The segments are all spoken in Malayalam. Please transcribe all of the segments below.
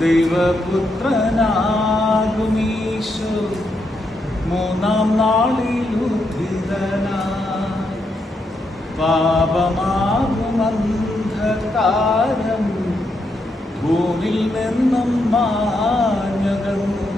ദൈവപുത്രനാകുമീശോ മൂന്നാം നാളിലുദ്ധിതനായി പാപമാകുമന്ധകാരം ഭൂമിൽ നിന്നും മാഞ്ഞകന്നു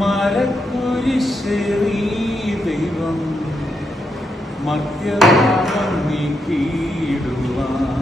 മരക്കുരിശേറി ദൈവം മദ്യപാപം നീക്കിയിടുവാൻ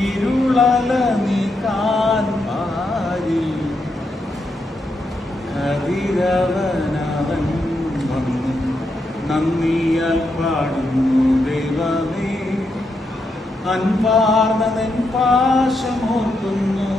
ഇരുളല നീക്കാൻ പാരി കതിരവനവൻ വന്നു. നന്ദിയാൽ പാടുന്നു ദൈവമേ. അൻപാർന്ന നിൻ പാശമോർക്കുന്നു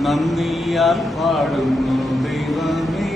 നന്ദിയാൽ പാടുന്നു ദൈവമേ.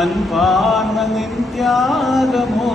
അൻപാർന്ന നിൻ ത്യാഗമോർക്കുന്നു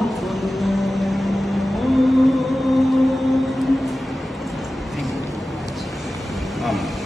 ஆமாம்